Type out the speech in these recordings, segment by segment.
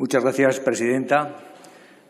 Muchas gracias, presidenta.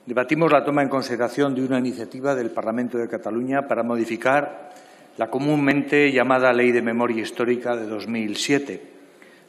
Debatimos la toma en consideración de una iniciativa del Parlamento de Cataluña para modificar la comúnmente llamada Ley de Memoria Histórica de 2007,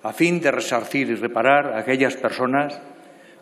a fin de resarcir y reparar a aquellas personas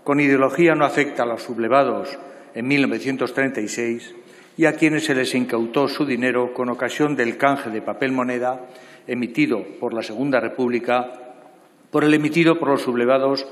con ideología no afecta a los sublevados en 1936 y a quienes se les incautó su dinero con ocasión del canje de papel moneda emitido por la Segunda República por el emitido por los sublevados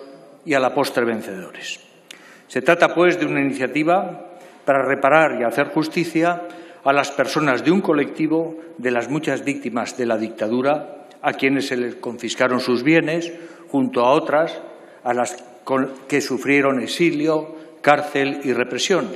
y a la postre vencedores. Se trata, pues, de una iniciativa para reparar y hacer justicia a las personas de un colectivo de las muchas víctimas de la dictadura a quienes se les confiscaron sus bienes, junto a otras a las que sufrieron exilio, cárcel y represión.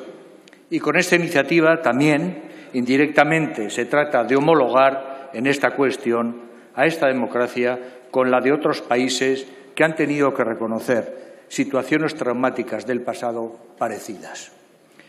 Y con esta iniciativa también, indirectamente, se trata de homologar en esta cuestión a esta democracia con la de otros países que han tenido que reconocer situaciones traumáticas del pasado parecidas.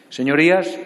Señorías,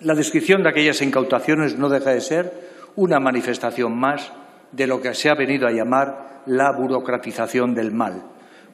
la descripción de aquellas incautaciones no deja de ser una manifestación más de lo que se ha venido a llamar la burocratización del mal,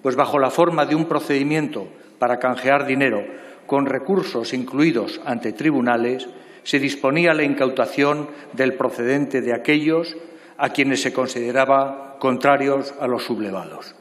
pues bajo la forma de un procedimiento para canjear dinero con recursos incluidos ante tribunales, se disponía la incautación del procedente de aquellos a quienes se consideraba contrarios a los sublevados.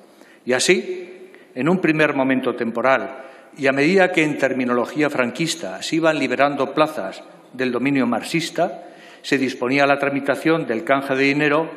Y así, en un primer momento temporal, y a medida que en terminología franquista se iban liberando plazas del dominio marxista, se disponía la tramitación del canje de dinero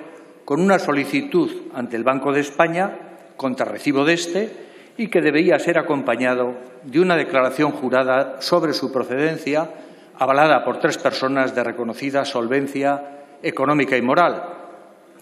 con una solicitud ante el Banco de España contra recibo de este y que debía ser acompañado de una declaración jurada sobre su procedencia avalada por tres personas de reconocida solvencia económica y moral,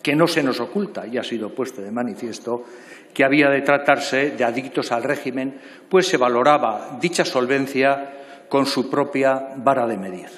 que no se nos oculta y ha sido puesto de manifiesto que había de tratarse de adictos al régimen, pues se valoraba dicha solvencia con su propia vara de medir.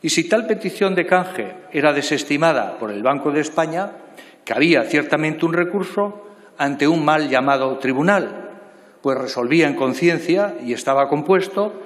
Y si tal petición de canje era desestimada por el Banco de España, cabía ciertamente un recurso ante un mal llamado tribunal, pues resolvía en conciencia y estaba compuesto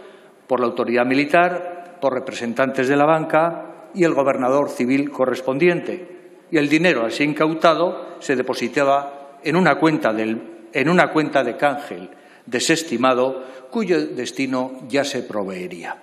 por la autoridad militar, por representantes de la banca y el gobernador civil correspondiente, y el dinero así incautado se depositaba en una cuenta, en una cuenta de cángel desestimado cuyo destino ya se proveería.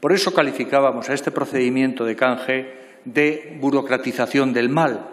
Por eso calificábamos a este procedimiento de canje de burocratización del mal,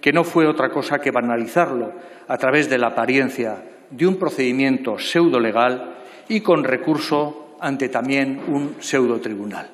que no fue otra cosa que banalizarlo a través de la apariencia de un procedimiento pseudo-legal y con recurso ante también un pseudo-tribunal.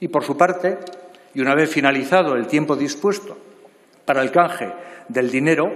Y por su parte, y una vez finalizado el tiempo dispuesto para el canje del dinero,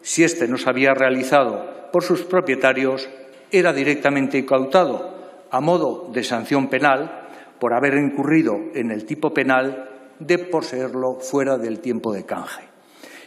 si éste no se había realizado por sus propietarios, era directamente incautado a modo de sanción penal por haber incurrido en el tipo penal de poseerlo fuera del tiempo de canje.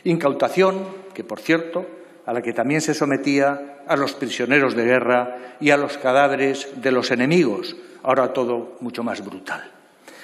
Incautación que, por cierto, a la que también se sometía a los prisioneros de guerra y a los cadáveres de los enemigos, ahora todo mucho más brutal.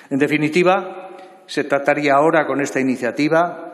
En definitiva, se trataría ahora con esta iniciativa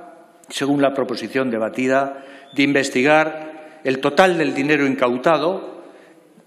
según la proposición debatida, de investigar el total del dinero incautado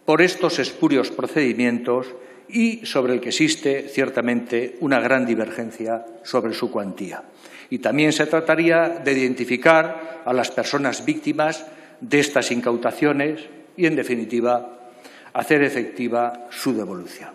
por estos espurios procedimientos y sobre el que existe ciertamente una gran divergencia sobre su cuantía. Y también se trataría de identificar a las personas víctimas de estas incautaciones y, en definitiva, hacer efectiva su devolución.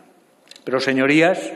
Pero, señorías,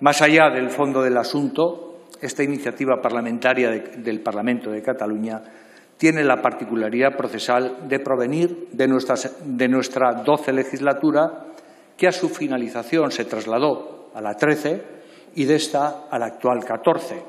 más allá del fondo del asunto, esta iniciativa parlamentaria del Parlamento de Cataluña tiene la particularidad procesal de provenir de, nuestra doce legislatura, que a su finalización se trasladó a la trece y de esta a la actual catorce,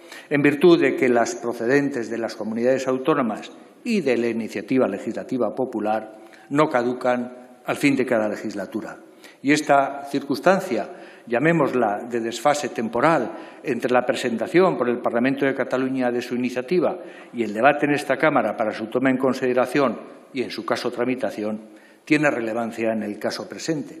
en virtud de que las procedentes de las comunidades autónomas y de la iniciativa legislativa popular no caducan al fin de cada legislatura. Y esta circunstancia llamémosla de desfase temporal entre la presentación por el Parlamento de Cataluña de su iniciativa y el debate en esta Cámara para su toma en consideración y, en su caso, tramitación, tiene relevancia en el caso presente.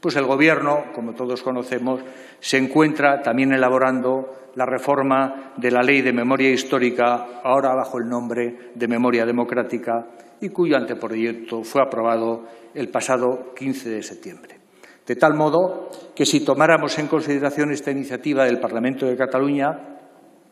Pues el Gobierno, como todos conocemos, se encuentra también elaborando la reforma de la Ley de Memoria Histórica, ahora bajo el nombre de Memoria Democrática, y cuyo anteproyecto fue aprobado el pasado 15 de septiembre. De tal modo que si tomáramos en consideración esta iniciativa del Parlamento de Cataluña,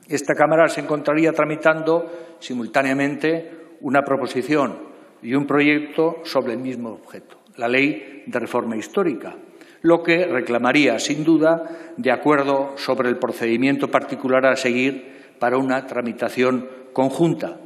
esta Cámara se encontraría tramitando simultáneamente una proposición y un proyecto sobre el mismo objeto, la ley de reforma histórica, lo que reclamaría, sin duda, de acuerdo sobre el procedimiento particular a seguir para una tramitación conjunta,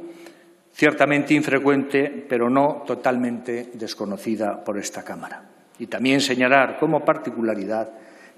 ciertamente infrecuente, pero no totalmente desconocida por esta Cámara. Y también señalar como particularidad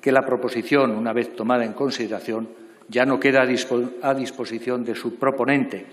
que la proposición, una vez tomada en consideración, ya no queda a disposición de su proponente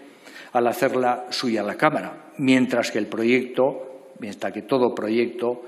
al hacerla suya la Cámara, mientras que el proyecto, mientras que todo proyecto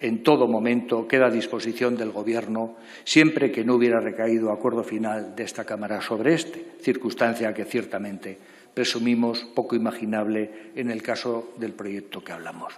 en todo momento queda a disposición del Gobierno siempre que no hubiera recaído acuerdo final de esta Cámara sobre este, circunstancia que ciertamente presumimos poco imaginable en el caso del proyecto que hablamos.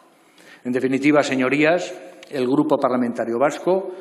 En definitiva, señorías, el Grupo Parlamentario Vasco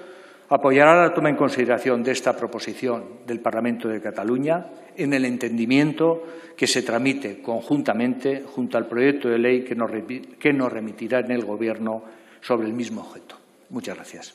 apoyará la toma en consideración de esta proposición del Parlamento de Cataluña en el entendimiento que se tramite conjuntamente junto al proyecto de ley que nos, remitirá en el Gobierno sobre el mismo objeto. Muchas gracias.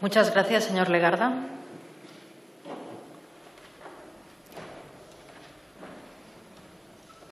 Muchas gracias, señor Legarda.